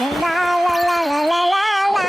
ลาลาลาลาลาลาลา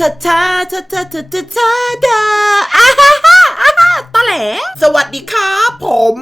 ชาชาชาชาชาชาชาดาอ่าฮ่าฮ่าอ่าฮ่าตอแหลสวัสดีครับผม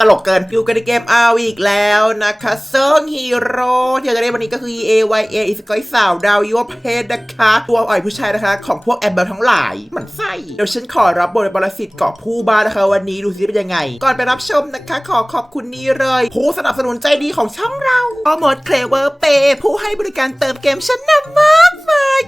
ตลกเกินอยู่กันในเกม RV อีกแล้วนะคะเซิร์งฮีโร่ที่เราจะเล่นวันนี้ก็คือ A Y A อีสกอยสาวดาวยัวเพศนะคะ ตัวอ่อยผู้ชายนะคะ ของพวกแอมเบลทั้งหลายมันไส้เดี๋ยวฉันขอรับบทเป็นบรสิทธิ์เกาะผู้บ้านนะคะ วันนี้ดูสิเป็นยังไง ก่อนไปรับชมนะคะ ขอขอบคุณนี้เลย ผู้สนับสนุนใจดีของช่องเราออมดเคลเวอร์เปผู้ให้บริการเติมเกมชั้นนำมากมาย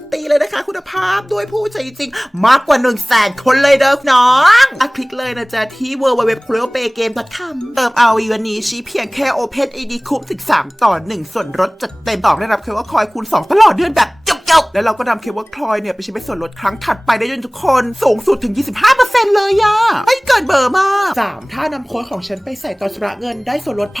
ตีเลยนะคะ คุณภาพด้วยผู้ใจจริง มากกว่า1นึ่งแสนคนเลยเด้อน้องอะคลิกเลยนะจ๊ะ ที่ w w w c l e o p a y g a m e c o m เติมเอาอีวันนี้ชี้เพียงแค่ Open ID คุ้มถึง 3 ต่อ 1 ส่วนลดจัดเต็มต่อได้รับเคว่าคอยคูณ 2 ตลอดเดือนแบบจุกๆแล้วเราก็นำเคว่าคอยเนี่ย ไปใช้เป็นส่วนลดครั้งถัดไปได้ด้วยทุกคน สูงสุดถึง 25%เลยอะไม่เกินเบอร์มาก 3 ถ้านำโค้ดของฉันไปใส่ตอนชำระเงินได้ส่วนลดเ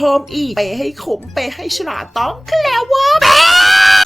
พิ่มอีก ไปให้คุ้มไปให้ฉลาดต้องแคล้วว่า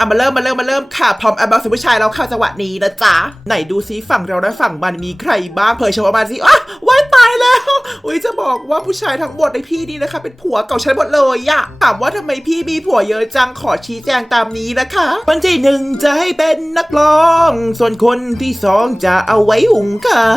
อะมาเริ่มมาเริ่มมาเริ่มค่ะ พร้อมแอมบาสผู้ชายแล้วค่ะจังหวะนี้นะจ๊ะไหนดูซิฝั่งเราและฝั่งมันมีใครบ้างเผยโชว์ออกมาสิอะว้ายตายแล้วอุ้ยจะบอกว่าผู้ชายทั้งหมดในพี่นี่นะคะ เป็นผัวเก่าฉันหมดเลยอะถามว่าทำไมพี่มีผัวเยอะจังขอชี้แจงตามนี้นะคะคนที่หนึ่งจะให้เป็นนักร้อง ส่วนคนที่สองจะเอาไว้หุงข้า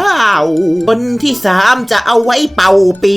วคนที่สามจะเอาไว้เป่าปี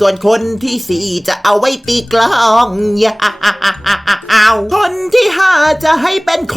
ส่วนคนที่สี่จะเอาไว้ตีกลองยาวคนที่ห้าจะให้เป็นโค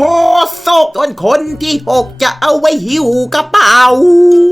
ศกส่วนคนที่หกจะเอาไว้หิวกระเป๋า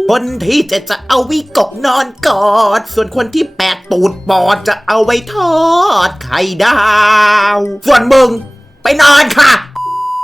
คนที่เจ็ดจะเอาไว้กบนอนกอด ส่วนคนที่แปดตูดปอดจะเอาไว้ทอดไข่ดาว ส่วนมึงไปนอนค่ะ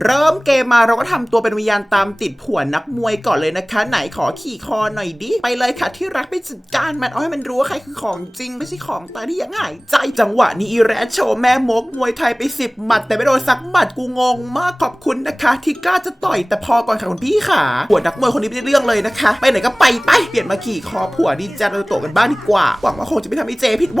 เริ่มเกมมาเราก็ทำตัวเป็นวิญญาณตามติดผัวนักมวยก่อนเลยนะคะ ไหนขอขี่คอหน่อยดิ ไปเลยค่ะที่รักไปจัดการมันเอาให้มันรู้ว่าใครคือของจริง ไม่ใช่ของตายที่ยังหายใจจังหวะนี้อีแรดโชว์แม่มกมวยไทยไปสิบหมัด แต่ไม่โดนสักหมัดกูงงมากขอบคุณนะคะ ที่กล้าจะต่อยแต่พอก่อนค่ะคุณพี่ค่ะผัวนักมวยคนนี้ไม่ได้เรื่องเลยนะคะ ไปไหนก็ไปไปเปลี่ยนมาขี่คอผัวดีจาโดโตกันบ้างดีกว่าหวังว่าคงจะไม่ทำให้เจผิดห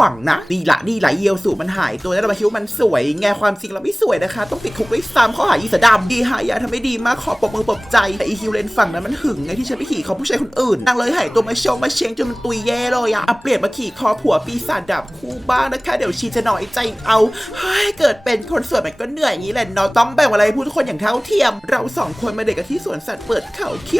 วังนะดีละดีละเยียวสู่มันหายตัวแล้วเราคิดว่ามันสวยไงความจริงเราไม่สวยนะคะ ต้องติดคุกด้วยซ้ำข้อหาอีสดำดีหายาทำไม่ดีมากขอปรบมือปรบใจแต่อีคิวเลนฝั่งนั้นมันหึงไงที่ฉันไปขี่คอผู้ชายคนอื่นนางเลยหายตัวมาชงมาเชงจนมันตุยแย่เลยอะอะเปลี่ยนมาขี่คอผัวปีศาจดับคู่บ้างนะคะ เดี๋ยวชีจะหน่อยใจเอาเฮ้ยเกิดเป็นคนสวยมันก็เหนื่อยอย่างนี้แหละเนาะต้องแบ่งเวลาให้ผู้ทุกคนอย่างเท่าเทียม เราสองคนมาเด็กกันที่สวนสัตว์เปิดเขาเขี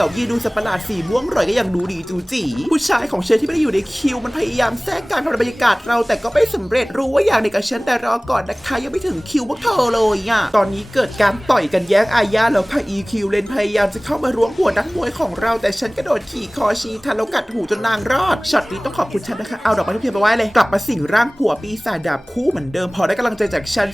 ยวยืนดูสัตว์ประหลาดสีม่วงรอยก็ยังดูดีจูจีผู้ชายของเชนที่ไม่ได้อยู่ในคิวมันพยายามแทรกการทำลายบรรยากาศเราแต่ก็ไม่สำเร็จรู้ว่าอยากในกับฉันแต่รอก่อนนะคะยังไม่ถึงคิวพวกเธอเลยอะตอนนี้เกิดการต่อยกันแยกอาญาแล้วค่ะ EQ เลนพยายามจะเข้ามาล้วงหัวนักมวยของเรา แต่ฉันกระโดดขี่คอชีทันแล้วกัดหูจนนางรอดช็อตนี้ต้องขอบคุณฉันนะคะเอาดอกไม้ทุกเทียนไปไว้เลยกลับมาสิงร่างผัวปีศาจดาบคู่เหมือนเดิมพอได้กำลังใจจากฉัน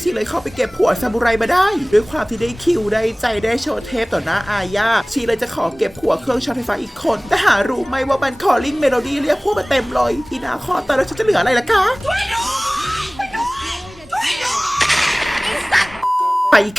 ชีเลยเข้าไปเก็บผัวซามูไรมาได้ ด้วยความที่ได้คิวได้ใจได้โชว์เทปต่อหน้าอาญาชีเลยจะขอเก็บผัวเครื่องช็อตไฟฟ้าอีกคน แต่หารู้ไหมว่ามันคอลิ่งเมโลดี้เรียกพวกมาเต็มเลยอีนาคอตายแล้วฉันจะเหลืออะไรล่ะคะ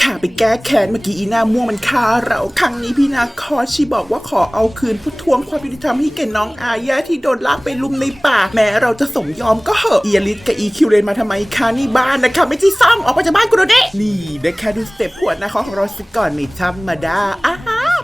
ค่ะ ไปแก้แค้นเมื่อกี้อีหน้าม่วงมันฆ่าเราครั้งนี้พี่นาคอชีบอกว่าขอเอาคืนผู้ทวงความยุติธรรมให้แก่น้องอาญาที่โดนลากไปลุมในป่า แม้เราจะสมยอมก็เหอะเอียริสกับอีคิวเรนมาทำไมคะนี่บ้านนะคะไม่ใช่ซ่อมออกไปจากบ้านกูเดี๋ยวนี้นี่เด้แค่ดูสเต็ปหัวหน้าคอของเราสิก่อนไม่ธรรมดา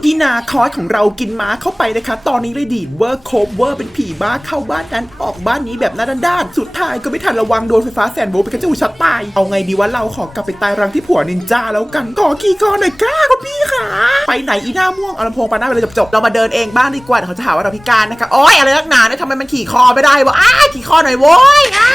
อีนาคอสของเรากินม้าเข้าไปนะคะ ตอนนี้เลยดีดเวอร์โคบเวอร์เป็นผีบ้าเข้าบ้านนั้นออกบ้านนี้แบบหน้าด้านๆสุดท้ายก็ไม่ทันระวังโดนไฟฟ้าแสนโวลต์ไปกระจูชัดตาย เอาไงดีวะเราขอกลับไปตายรังที่ผัวนินจาแล้วกันขอขี่คอหน่อยก้าคุณพี่ค่ะ ไปไหนอีหน้าม่วงเอาลำโพงปาหน้าไปเลยจบๆเรามาเดินเองบ้างดีกว่าเดี๋ยวเขาจะหาว่าเราพิการนะคะโอ๊ยอะไรนักหนาเนี่ยทำไมมันขี่คอไม่ได้วะอ้าขี่คอหน่อยโว้ยอ้า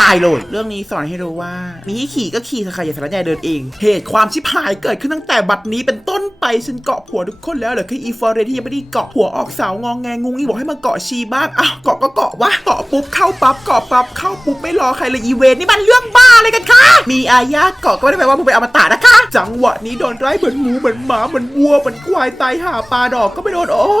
ตายเลย เรื่องนี้สอนให้รู้ว่า มีขี่ก็ขี่เถอะค่ะอย่าสารใจเดินเอง เหตุความชิบหายเกิดขึ้นตั้งแต่บัดนี้เป็นต้น ไปฉันเกาะผัวทุกคนแล้วเหลือแค่อีฟอร์เรนที่ยังไม่ได้เกาะผัวออกสาวงองแงงงงอีบอกให้มาเกาะชีบ้างอ้าวเกาะก็เกาะวะเกาะปุ๊บเข้าปั๊บเกาะปั๊บเข้าปุ๊บไม่รอใครเลยอีเวนนี่มันเรื่องบ้า อะไรกันคะ มีอาญาเกาะก็ไม่ได้แปลว่ามึงเป็นอมตะนะคะ จังหวะนี้โดนไล่เหมือนหมูเหมือนหมาเหมือนวัวเหมือนควายตายหาปลาดอกก็ไม่โดนโอ้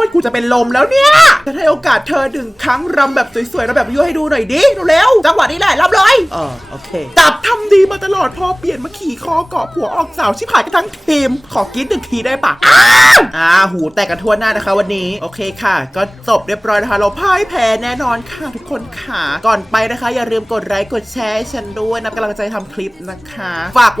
ยกูจะเป็นลมแล้วเนี่ยจะให้โอกาสเธอหนึ่งครั้งรำแบบสวยๆแล้วแบบยั่วให้ดูหน่อยดิเร็วๆจังหวะนี้แหละรำเลยเออโอเคจับทำดีมาตลอดพอเปลี่ยนมาขี่คอเกาะผัวออกสาวชิบหายกันทั้งทีมขอกินหนึ่งทีได้ปะอ้าวอ่าหูแตกกันทั่วหน้านะคะวันนี้โอเคค่ะ ก็จบเรียบร้อยนะคะเราพ่ายแพ้แน่นอนค่ะทุกคนค่ะ ก่อนไปนะคะ อย่าลืมกดไลค์กดแชร์ให้ฉันด้วยนะกำลังใจทำคลิปนะคะ ฝากไ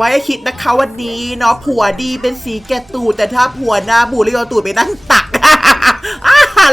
ว้ให้คิดนะคะวันนี้เนาะผัวดีเป็นสีแก่ตูดแต่ถ้าผัวหน้าบูเลยเอตูดไปนั่งตัก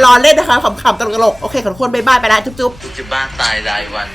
รอเล่นนะคะขำๆตลกๆโอเคขอบคุณบ๊ายบายไปแล้วจุ๊บๆ จะบ้าตายรายวัน